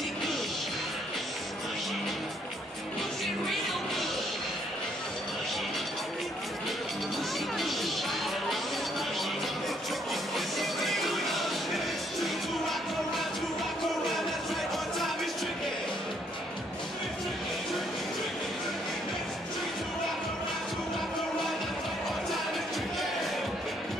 music.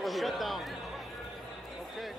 over here. Shut down. Okay.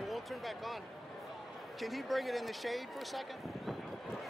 It won't turn back on. Can he bring it in the shade for a second?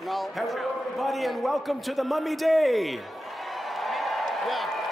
No. Hello, everybody, and welcome to the Mummy Day. Yeah.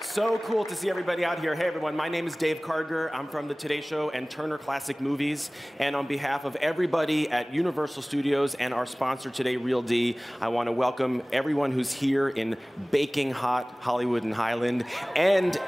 So cool to see everybody out here. Hey, everyone, my name is Dave Karger. I'm from The Today Show and Turner Classic Movies. And on behalf of everybody at Universal Studios and our sponsor today, Real D, I want to welcome everyone who's here in baking hot Hollywood and Highland and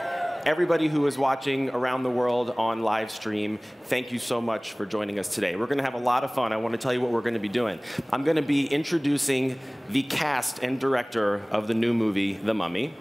everybody who is watching around the world on live stream, thank you so much for joining us today. We're going to have a lot of fun. I want to tell you what we're going to be doing. I'm going to be introducing the cast and director of the new movie, The Mummy.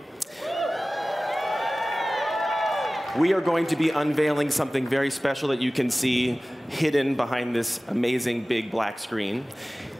We are going to be unveiling something very special that you can see hidden behind this amazing big black screen.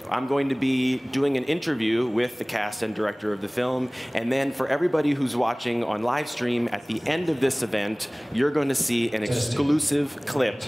I'm going to be doing an interview with the cast and director of the film, and then for everybody who's watching on live stream, at the end of this event, you're going to see an exclusive clip,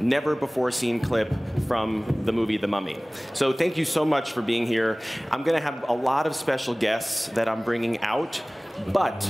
never before seen clip from the movie The Mummy. So thank you so much for being here. I'm going to have a lot of special guests that I'm bringing out, but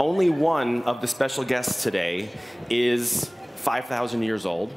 only one of the special guests today is 5,000 years old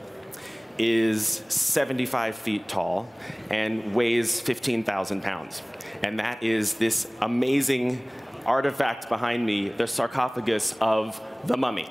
is 75 feet tall and weighs 15,000 pounds. And that is this amazing artifact behind me, the sarcophagus of the mummy.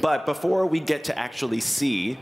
But before we get to actually see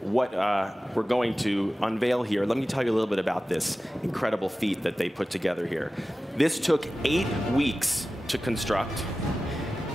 what uh, we're going to unveil here, let me tell you a little bit about this incredible feat that they put together here. This took eight weeks to construct.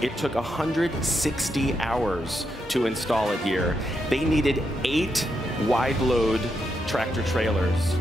It took 160 hours to install it here. They needed eight wide load tractor trailers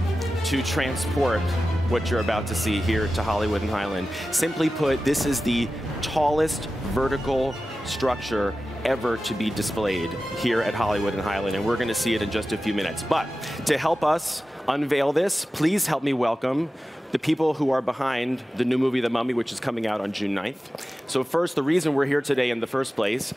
to transport what you're about to see here to Hollywood and Highland. Simply put, this is the tallest vertical structure ever to be displayed here at Hollywood and Highland, and we're going to see it in just a few minutes. But to help us unveil this, please help me welcome the people who are behind the new movie, The Mummy, which is coming out on June 9th. So first, the reason we're here today in the first place,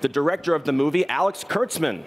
the director of the movie, Alex Kurtzman.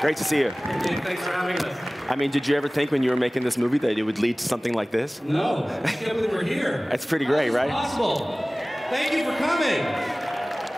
Great to see you. Thanks for having us. I mean, did you ever think when you were making this movie that it would lead to something like this? No, I can't believe we're here. That's pretty great, this right? Possible. Thank you for coming.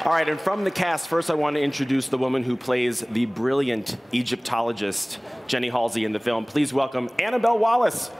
All right, and from the cast, first I want to introduce the woman who plays the brilliant Egyptologist, Jenny Halsey, in the film. Please welcome Annabelle Wallis.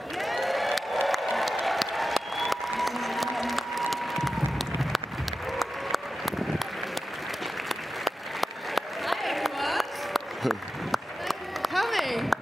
Hi, everyone. Thank you for coming.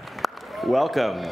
Welcome.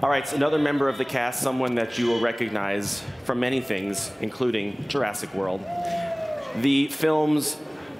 All right, so another member of the cast, someone that you will recognize from many things, including Jurassic World. The film's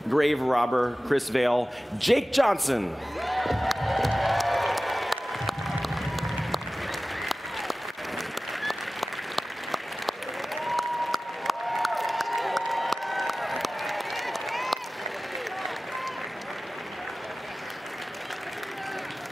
grave robber, Chris Vail, Jake Johnson.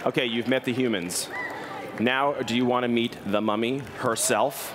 Okay, you've met the humans. Now, do you want to meet the mummy herself?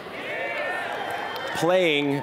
Playing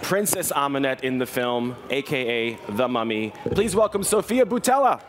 Princess Ahmanet in the film, aka The Mummy. Please welcome Sofia Boutella.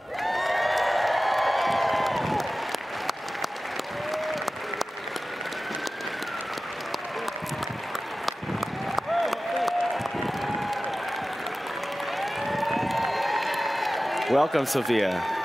Welcome, Sophia.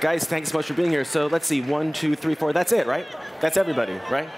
Guys, thanks so much for being here. So let's see, one, two, three, four. That's it, right? That's everybody, right?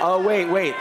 Oh, wait, wait.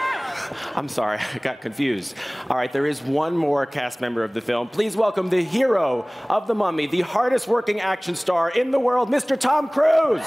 I'm sorry, I got confused. All right, there is one more cast member of the film. Please welcome the hero of The Mummy, the hardest working action star in the world, Mr. Tom Cruise.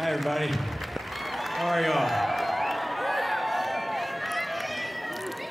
Hi, everybody. How are y'all?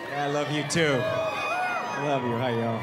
Yeah, I love you too. I love you. Hi, y'all.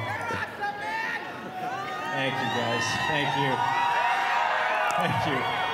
Thank you, guys. Thank you. Thank you.